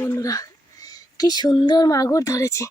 বন্ধুরা কি সুন্দর মাগুর ধরেছি।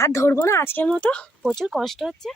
আর ধরবো না আজকের মতো প্রচুর কষ্ট হচ্ছে।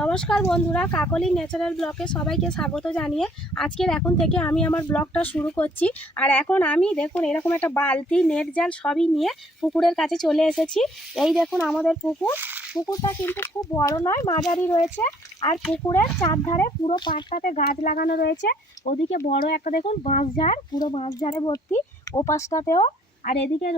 নমস্কার বন্ধুরা, কাকলি ন্যাচারাল ব্লকে সবাইকে স্বাগত জানিয়ে আজকের এখন থেকে আমি আমার ব্লগটা শুরু করছি। আর এখন আমি দেখুন, এরকম একটা বালতি, নেট জাল সবই নিয়ে পুকুরের কাছে চলে এসেছি। এই দেখুন আমাদের পুকুর। পুকুরটা কিন্তু খুব বড় নয়, মাঝারি রয়েছে। আর পুকুরের চারধারে পুরো পাটটাতে গাছ লাগানো রয়েছে। ওদিকে বড় একটা দেখুন বাঁশঝাড় পুরো বাঁশঝাড়ে ভর্তি। ওপাশটাতেও আর এদিকে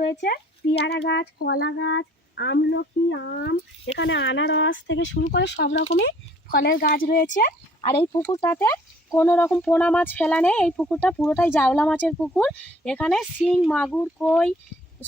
রয়েছে পেয়ারা গাছ, কলা গাছ আমলকি আম, এখানে আনারস থেকে শুরু করে সব রকমই ফলের গাছ রয়েছে। আর এই পুকুরটাতে কোনো রকম পোনা মাছ ফেলা নেই, এই পুকুরটা পুরোটাই জাওলা মাছের পুকুর। এখানে শিং, মাগুর, কই,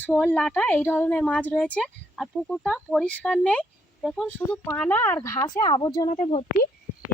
শোল, লাটা এই ধরনের মাছ রয়েছে। আর পুকুরটা পরিষ্কার নেই। দেখুন, শুধু পানা আর ঘাসে আবর্জনাতে ভর্তি।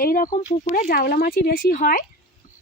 এই রকম পুকুরে জাওলা মাছই বেশি হয়।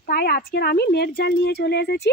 তাই আজকের আমি নেট জাল নিয়ে চলে এসেছি।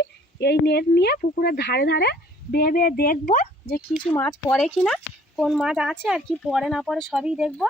এই নেট নিয়ে পুকুরের ধারে ধারে বেয়ে বেয়ে দেখব যে কিছু মাছ পড়ে কিনা। কোন মাছ আছে আর কি, পরে না পরে সবই দেখব।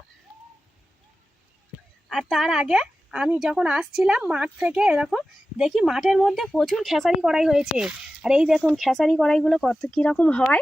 আর তার আগে আমি যখন আসছিলাম মাঠ থেকে, এরকম দেখি মাঠের মধ্যে প্রচুর খেসারি কড়াই হয়েছে। আর এই দেখুন খেসারি কড়াইগুলো কত কীরকম হয়।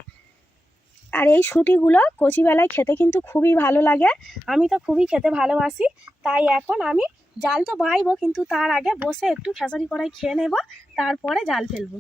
আর এই শুঁটিগুলো কচিবেলায় খেতে কিন্তু খুবই ভালো লাগে। আমি তো খুবই খেতে ভালোবাসি, তাই এখন আমি জাল তো বাইবো, কিন্তু তার আগে বসে একটু খেসারি কড়াই খেয়ে নেব, তারপরে জাল ফেলব।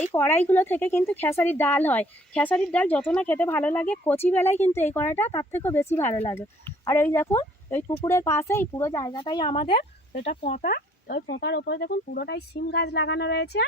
এই কড়াইগুলো থেকে কিন্তু খেসারির ডাল হয়। খেসারির ডাল যত না খেতে ভালো লাগে, কচি বেলায় কিন্তু এই কড়াইটা তার থেকেও বেশি ভালো লাগে। আর এই দেখুন ওই পুকুরের পাশে, এই পুরো জায়গাটাই আমাদের। এটা পোঁতা ওই পোঁতার ওপরে দেখুন পুরোটাই সিম গাছ লাগানো রয়েছে।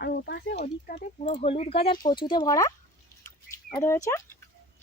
আর ও পাশে ওদিকটাতে পুরো হলুদ গাছ আর কচুতে ভরা রয়েছে।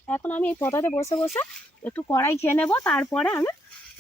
এখন আমি এই পোঁতাতে বসে বসে একটু কড়াই খেয়ে নেব, তারপরে আমি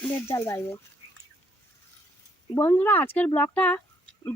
নেট জাল বাইব বন্ধুরা, আজকের ব্লগটা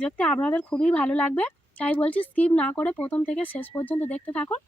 দেখতে আপনাদের খুবই ভালো লাগবে। তাই বলছি স্কিপ না করে প্রথম থেকে শেষ পর্যন্ত দেখতে থাকুন।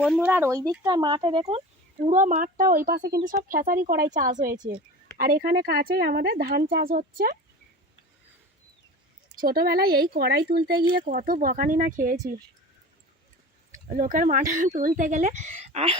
বন্ধুরা, আর ওই দিকটা মাঠে দেখুন, পুরো মাঠটা ওই পাশে কিন্তু সব খেসারি করাই চাষ হয়েছে। আর এখানে কাছেই আমাদের ধান চাষ হচ্ছে। ছোটবেলায় এই কড়াই তুলতে গিয়ে কত বকানি না খেয়েছি। লোকের মাঠে তুলতে গেলে আর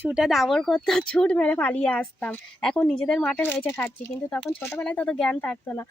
ছুটে দাবর করতো, ছুট মেরে পালিয়ে আসতাম। এখন নিজেদের মাঠে হয়েছে খাচ্ছি, কিন্তু তখন ছোটোবেলায় তত জ্ঞান থাকতো না।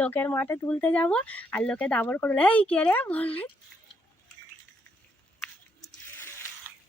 লোকের মাঠে তুলতে যাব আর লোকে দাবর করলে, এই কে রে? বললে,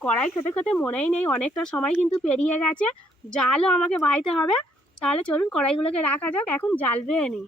কড়াই খেতে খেতে মনেই নেই, অনেকটা সময় কিন্তু পেরিয়ে গেছে। জালও আমাকে বাইতে হবে, তাহলে চলুন কড়াইগুলোকে রাখা যাক, এখন জাল বেয়ে নিই।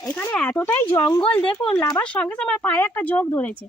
এখানে এতটাই জঙ্গল দেখুন লাভার সঙ্গে সঙ্গে আমার পায়ে একটা যোগ ধরেছে।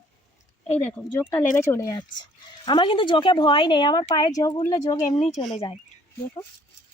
এই দেখুন যোগটা লেবে চলে যাচ্ছে। আমার কিন্তু যোগে ভয় নেই আমার পায়ে যোগ উঠলে যোগ এমনিই চলে যায়। দেখুন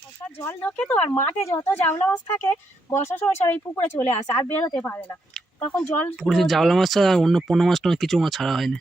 বর্ষার জল ঢোকে তো আর মাঠে যত জাউলা মাছ থাকে বর্ষার সময় সব এই পুকুরে চলে আসে আর বেরোতে পারে না। তখন জল পুকুরে জাওলা মাছ ছাড়া আর অন্য পোনা মাছ কিছু মাছ ছাড়া হয়নি না।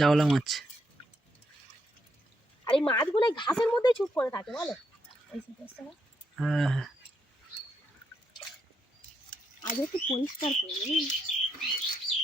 জাওলা মাছ। আর এই মাছগুলো ঘাসের মধ্যেই চুপ করে থাকে বলো? হ্যাঁ হ্যাঁ। আগে একটু পরিষ্কার করে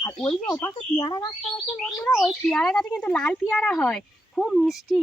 আর ওই যে ওপাশে পেয়ারা গাছটা আছে বন্ধুরা, ওই পেয়ারা গাছে কিন্তু লাল পেয়ারা হয়। খুব মিষ্টি,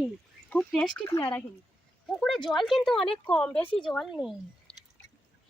খুব টেস্টি পেয়ারা কিন্তু। পুকুরে জল কিন্তু অনেক কম, বেশি জল নেই।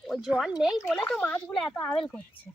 ওই জল নেই বলে তো মাছগুলো এত আবেল করছে।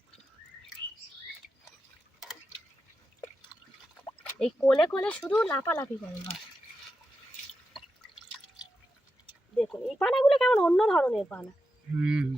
এই কোলে কোলে শুধু লাফালাফি করে মাছ দেখুন, এই পানাগুলো কেমন অন্য ধরনের পানা। হুম।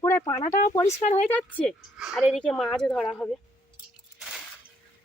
পুকুরের পানাটাও পরিষ্কার হয়ে যাচ্ছে। আর এদিকে মাছও ধরা হবে।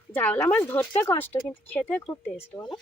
জাওলা মাছ ধরতে কষ্ট কিন্তু খেতে খুব টেস্ট বলো?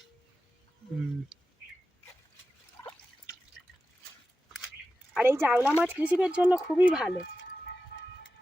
আর এই জাওলা মাছ কৃষিকের জন্য খুবই ভালো।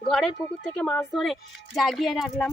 ঘরের পুকুর থেকে মাছ ধরে জাগিয়ে রাখলাম।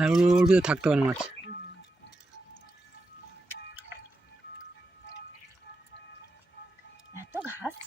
আর ওর ওর ভিতরে থাকতে পারে মাছ।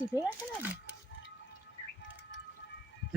চিপে গেছে না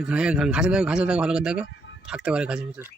ঘা- ঘা- ঘাসে দেখো ঘাসে দেখো ভালো করে দেখো। থাকতে পারে ঘাসের ভিতরে।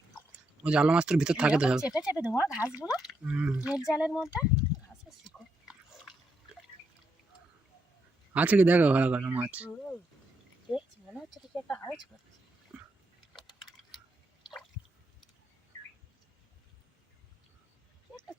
ওই জাওলা মাছ তোর ভিতর থাকে তো চেপে চেপে দেবো ঘাসগুলো নেট জালের মধ্যে আছে কি? দেখো ভালো করে মাছ। দেখছি মনে হচ্ছে ঠিক একটা আওয়াজ করছে।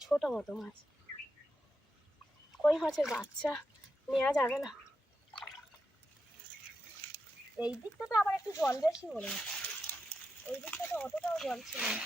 ছোট মতো মাছ। কই মাছের বাচ্চা? নেওয়া যাবে না। এই দিকটাতে আবার একটু জল বেশি হয় ওই দিকটাতে অতটাও জল ছিল না।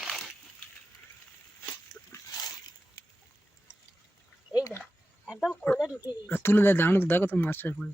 এই দেখ একদম কোলে ঢুকে গিয়েছে তুলে দেয় দাঁড়ানো তো দেখো তো মাছটা পড়ে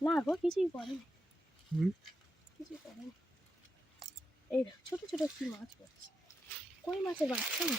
না গো কিছুই কিছুই এই ছোট ছোট কি মাছ পড়ছে। কই মাছের বাচ্চা না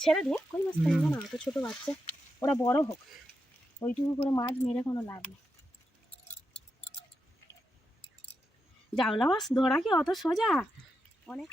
ছেড়ে দিয়ে কই মাছ থাকবে না অত ছোট বাচ্চা। ওরা বড় হোক। ওইটুকু করে মাছ মেরে কোনো লাভ নেই। জাউলা মাছ ধরা কি অত সোজা? অনেক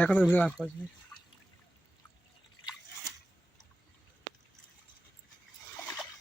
দেখো তো ভিডিও করছে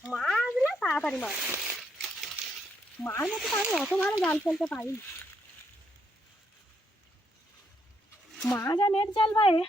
মাছ তাড়াতাড়ি মাছ মার মতো আমি অত ভালো জাল ফেলতে পারি না মা নেট জাল বাইরে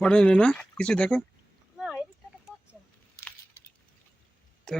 পড়ে না কিছু দেখো। দিকটাতে তো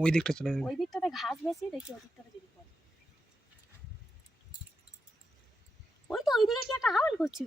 ওই দিকটা চলে যাবে। ওই দিকটাতে ঘাস বেশি দেখি ওই দিকটাতে যদি পড়ে। ওই তো ওই দিকে কি একটা হাওয়াল করছে।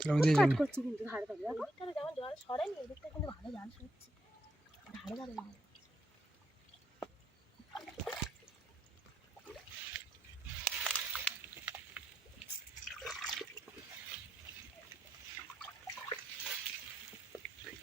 তাহলে ওই দিকে করছে কিন্তু ধারে ধারে। দেখো ওইদিকটাতে যেমন জল সরেনি ওই দিকটা কিন্তু ভালো জল সরছে। ধারে ধারে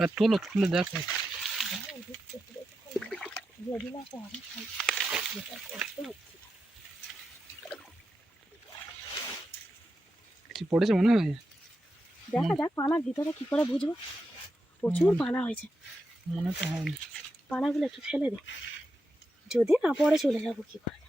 আর তোলো তুলে দেখো। কিছু পড়েছে মনে হয়? দেখা যাক পানার ভিতরে কি করে বুঝব? প্রচুর পানা হয়েছে। মনে তো হয়নি। পানাগুলো একটু ফেলে দে। যদি না পড়ে চলে যাব কি করে?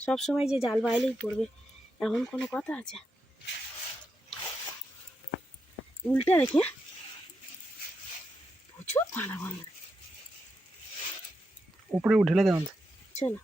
সব সময় যে জাল বাইলেই পড়বে এমন কোনো কথা আছে? উল্টে দেখি হ্যাঁ? প্রচুর পানা বন্ধ উপরে ঢেলে দেওয়া চলো।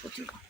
প্রচুর পানা।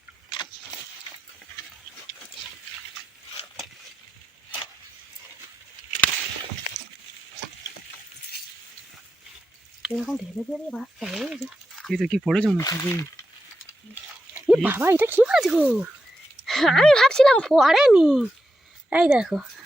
এরকম ঢেলে ঢেলে বাঁচতে হবে বুঝেছ? এই তো কি পড়েছে মনে হচ্ছে এ বাবা এটা কি মাছ গো? আমি ভাবছিলাম পড়েনি। এই দেখো। কি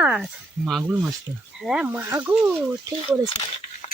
মাছ? মাগুর মাছ তো হ্যাঁ মাগুর ঠিক বলেছে।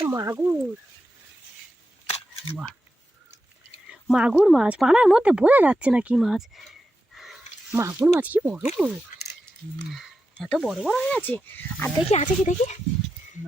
মাগুর। মাগুর মাছ পানার মধ্যে বোঝা যাচ্ছে না কি মাছ। মাগুর মাছ কি বড়? এত বড় বড় হয়ে আছে। আর দেখি আছে কি দেখি?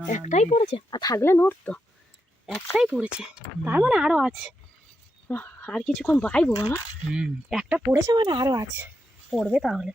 একটাই পড়েছে। আর থাকলে নড়তো একটাই পড়েছে। তার মানে আরও আছে। আর কিছুক্ষণ বাইবো বাবা। হুম। একটা পড়েছে মানে আরও আছে। পড়বে তাহলে।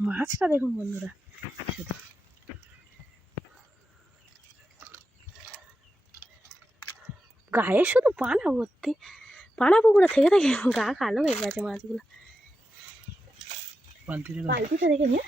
মাছটা দেখুন বন্ধুরা। গায়ে শুধু পানা ভর্তি। পানা পুকুরে থেকে থেকে গা কালো হয়ে গেছে মাছগুলো। বালতিতে দেখে নিয়ে।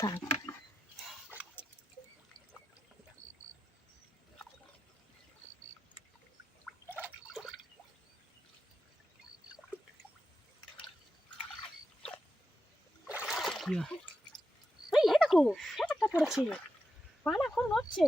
থাক হয়? এই দেখো একটা পড়েছে। পানা এখন নড়ছে।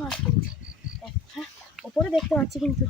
মাছ একটা ওপরে দেখতে পাচ্ছি কিন্তু।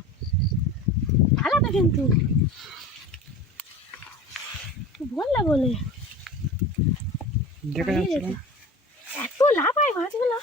আলাদা কিন্তু। বললা বলে? দেখা যাচ্ছে এত লাভ হয় মাছগুলো।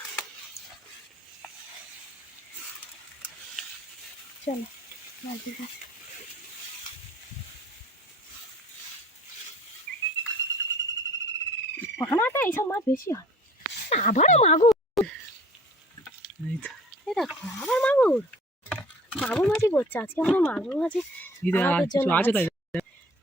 চলো কাছে পানাতে এইসব মাছ বেশি হয়। আবারও মাগুর। এই দেখো আবার মাগুর। মাগুর মাছই করছে আজকে আমার মাগুর মাছই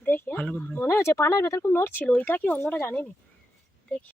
দেখি। মনে হচ্ছে পানার ভেতর খুব নড়ছিল ওইটা কি অন্যটা জানেনি। দেখি।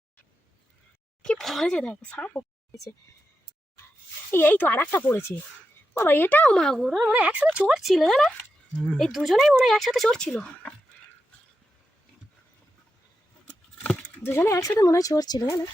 কি পড়েছে দেখো সাপ পড়েছে। এই- তো আর একটা পড়েছে। বাবা এটাও মাগুর। ওরা একসাথে চোর ছিল জানো এই দুজনেই মনে হয় একসাথে চোর ছিল দুজনে একসাথে মনে হয় চোর ছিল, জানো?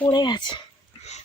পড়ে গেছে।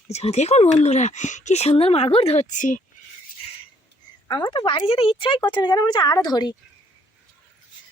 দুজনে, দেখুন বন্ধুরা, কি সুন্দর মাগুর ধরছি। আমার তো বাড়ি যেতে ইচ্ছাই করছে না, যেন বলছে আরও ধরি।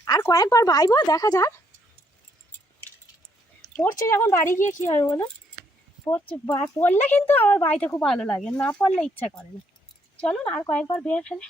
আর কয়েকবার বাইবো, দেখা যাক। পড়ছে যখন, বাড়ি গিয়ে কী হবে বলো? পড়ছে পড়লে কিন্তু আমার বাড়িতে খুব ভালো লাগে, না পড়লে ইচ্ছা করে না। চলুন, আর কয়েকবার বেয়ে ফেলে।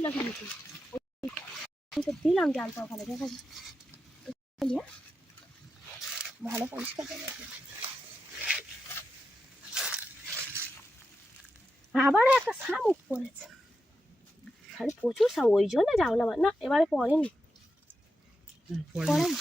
ছিল কিন্তু দিলাম জালটা ওখানে দেখা যায়? ভালো পরিষ্কার করে আবারও একটা শামুক পড়েছে। আরে প্রচুর শামুক ওই জন্য জানলাম না এবারে পড়েনি। পড়েনি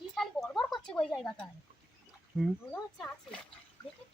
কি খালি বড় জায়গাটায় মনে হচ্ছে আছে। দেখি।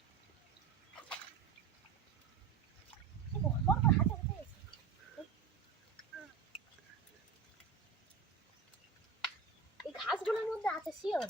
ঘাসগুলোর মধ্যে আছে শিওর।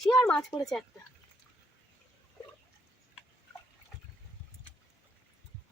শিওর মাছ পড়েছে একটা।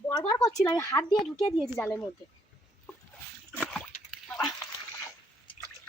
বরবর করছিল আমি হাত দিয়ে ঢুকিয়ে দিয়েছি জালের মধ্যে।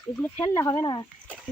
এগুলো ফেললে হবে না।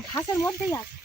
ঘাসের মধ্যেই আছে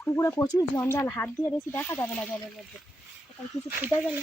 পুকুরে প্রচুর জঞ্জাল, হাত দিয়ে বেশি দেখা যাবে না জলের মধ্যে। এখন কিছু ফুটে গেলে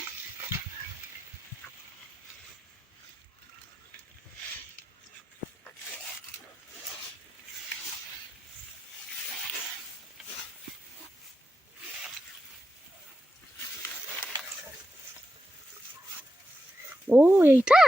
ও এইটা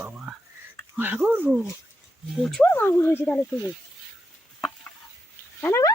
বাবা মাগুর প্রচুর মাগুর হয়েছে তাহলে তো তাই না গো?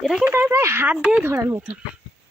এটা কিন্তু আমি প্রায় হাত দিয়ে ধরার মতো।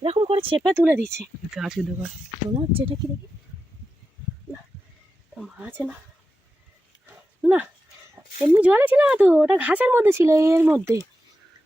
এরকম করে চেপে তুলে দিচ্ছে। আছে দেখো মনে হচ্ছে এটা কি দেখি? না মাছ না। না এমনি জলে ছিল না তো ওটা ঘাসের মধ্যে ছিল এর মধ্যে।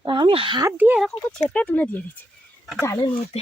আমি হাত দিয়ে এরকম করে চেপে তুলে দিয়ে দিচ্ছি জালের মধ্যে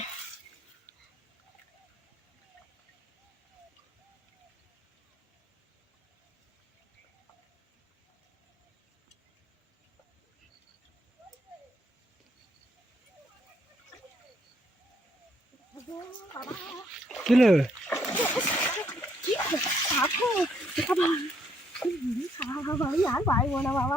কিলো কি সাপো বাবা বাবা আমি আর পারব না বাবা বাবা কি বড় কিলো সাপ সাপ ভিড়ে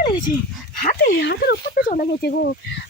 লেগেছে হাতে হাতের ওপর দিয়ে চলে? গেছে গো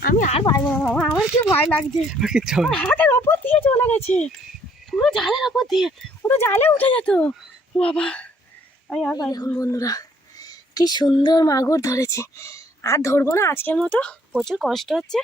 আমি আর পারব না। বাবা আমার কি ভয় লাগছে হাতের ওপর দিয়ে চলে গেছে পুরো জালের ওপর দিয়ে ও তো জালে উঠে যেত ও বাবা আমি আর পারব বন্ধুরা কি সুন্দর মাগুর ধরেছি। আর ধরবো না, আজকের মতো। প্রচুর কষ্ট হচ্ছে।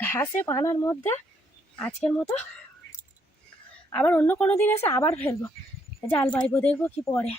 ঘাসে পানার মধ্যে আজকের মতো। আবার অন্য কোনো দিন এসে আবার ফেলব। জাল বাইবো দেখব কি পরে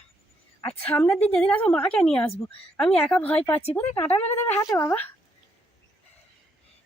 আর সামনের দিন যেদিন আসব, মাকে নিয়ে আসব। আমি একা ভয় পাচ্ছি। কোথায় কাঁটা মেরে দেবে হাতে, বাবা?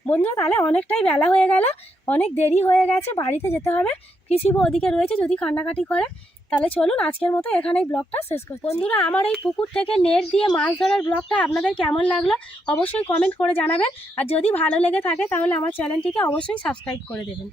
বন্ধুরা, তাহলে অনেকটাই বেলা হয়ে গেল। অনেক দেরি হয়ে গেছে। বাড়িতে যেতে হবে। পিসিবো ওদিকে রয়েছে, যদি কান্নাকাটি করে। তাহলে চলুন আজকের মতো এখানেই ব্লগটা শেষ করছি। বন্ধুরা, আমার এই পুকুর থেকে নেট দিয়ে মাছ ধরার ব্লগটা আপনাদের কেমন লাগল অবশ্যই কমেন্ট করে জানাবেন। আর যদি ভালো লেগে থাকে তাহলে আমার চ্যানেলটিকে অবশ্যই সাবস্ক্রাইব করে দেবেন।